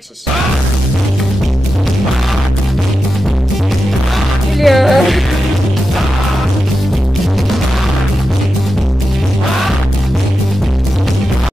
Ah!